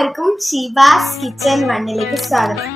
എല്ലാവർക്കും ഷിബാസ് കിച്ചൺ വണ്ണിലേക്ക് സ്വാഗതം.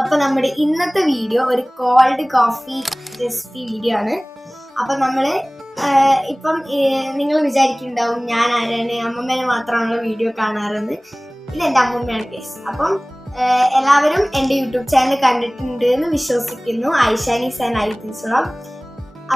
അപ്പൊ നമ്മുടെ ഇന്നത്തെ വീഡിയോ ഒരു കോൾഡ് കോഫി റെസിപ്പി വീഡിയോ ആണ്. അപ്പൊ നമ്മൾ ഇപ്പം നിങ്ങൾ വിചാരിക്കുന്നുണ്ടാവും ഞാൻ ആരാണ് അമ്മമ്മേനെ മാത്രമാണല്ലോ വീഡിയോ കാണാറെന്ന് ഇത് എന്റെ അമ്മമ്മയാണ് കേസ് അപ്പം എല്ലാവരും എന്റെ യൂട്യൂബ് ചാനൽ കണ്ടിട്ടുണ്ട് എന്ന് വിശ്വസിക്കുന്നു. ഐഷാനി സാൻ ഐ തിൻസുളം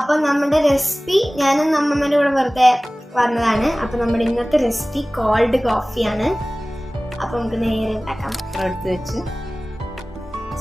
അപ്പം നമ്മുടെ റെസിപ്പി ഞാനും അമ്മമ്മേന്റെ കൂടെ വെറുതെ പറഞ്ഞതാണ്. അപ്പൊ നമ്മുടെ ഇന്നത്തെ റെസിപ്പി കോൾഡ് കോഫിയാണ് അപ്പൊ നമുക്ക് നേരെ ഉണ്ടാക്കാം. എടുത്ത് വെച്ച്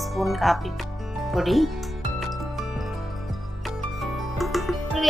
സ്പൂൺ കാപ്പി പൊടി.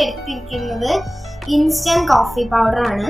എടുത്തിരിക്കുന്നത് ഇൻസ്റ്റന്റ് കോഫി പൗഡർ ആണ്.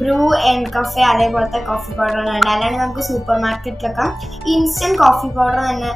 ബ്രൂ ആൻഡ് കഫേ അതേപോലത്തെ കോഫി പൗഡർ ആണ് അല്ലാണ്ട് നമുക്ക് സൂപ്പർ മാർക്കറ്റിലൊക്കെ ഇൻസ്റ്റന്റ് കോഫി പൗഡർ തന്നെ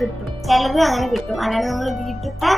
കിട്ടും. ചിലത് അങ്ങനെ കിട്ടും. അല്ലാണ്ട് നമ്മൾ വീട്ടിലത്തെ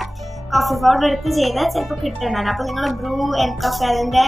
കോഫി പൗഡർ എടുത്ത് ചെയ്താൽ ചിലപ്പോൾ കിട്ടണ്ടാണ് അപ്പൊ നിങ്ങൾ ബ്രൂ ആൻഡ് കഫേ അതിന്റെ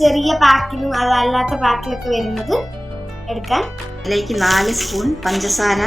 ചെറിയ പാക്കിലും അതല്ലാത്ത പാക്കിലൊക്കെ വരുന്നത് എടുക്കാൻ. അതിലേക്ക് നാല് സ്പൂൺ പഞ്ചസാര.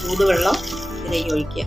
ചൂടുവെള്ളം ഇതിലേക്ക് ഒഴിക്കുക.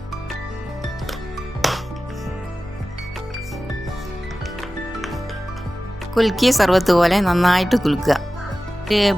കുലുക്കിയ സർവത്ത് പോലെ നന്നായിട്ട് കുലുക്കുക.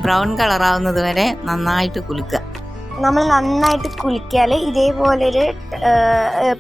ബ്രൗൺ കളറാവുന്നത് വരെ നന്നായിട്ട് കുലുക്കുക. നമ്മൾ നന്നായിട്ട് കുലിക്കാൽ ഇതേപോലൊരു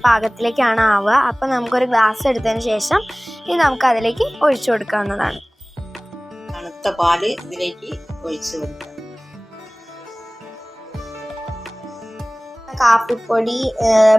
പാകത്തിലേക്കാണ് ആവുക. അപ്പം നമുക്കൊരു ഗ്ലാസ് എടുത്തതിന് ശേഷം ഇത് നമുക്ക് അതിലേക്ക് ഒഴിച്ചു കൊടുക്കാവുന്നതാണ്. തണുത്ത പാൽ ഇതിലേക്ക് ഒഴിച്ച് കൊടുക്കുക. കാപ്പിപ്പൊടി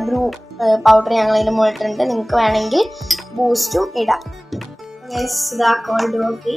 ബ്രൂ പൗഡർ ഞങ്ങൾ ഇതിന് മുകളിട്ടുണ്ട് നിങ്ങൾക്ക് വേണമെങ്കിൽ ബൂസ്റ്റും ഇടാം. കോൾഡ് കോഫി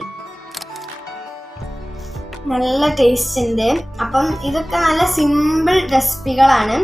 നല്ല ടേസ്റ്റ് ഉണ്ട് അപ്പം ഇതൊക്കെ നല്ല സിമ്പിൾ റെസിപ്പികളാണ്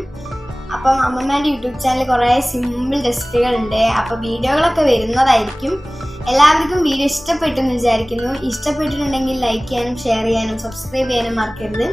അപ്പം അമ്മമ്മേന്റെ യൂട്യൂബ് ചാനൽ കുറേ സിമ്പിൾ റെസിപ്പികളുണ്ട് അപ്പം അപ്പോൾ വീഡിയോകളൊക്കെ വരുന്നതായിരിക്കും. എല്ലാവർക്കും വീഡിയോ ഇഷ്ടപ്പെട്ടെന്ന് വിചാരിക്കുന്നു. ഇഷ്ടപ്പെട്ടിട്ടുണ്ടെങ്കിൽ ലൈക്ക് ചെയ്യാനും ഷെയർ ചെയ്യാനും സബ്സ്ക്രൈബ് ചെയ്യാനും മറക്കരുത്.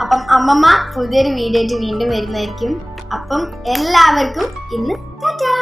അപ്പം അമ്മമ്മ പുതിയൊരു വീഡിയോ ആയിട്ട് വീണ്ടും വരുന്നതായിരിക്കും. അപ്പം എല്ലാവർക്കും ഇന്ന് ടാറ്റാ!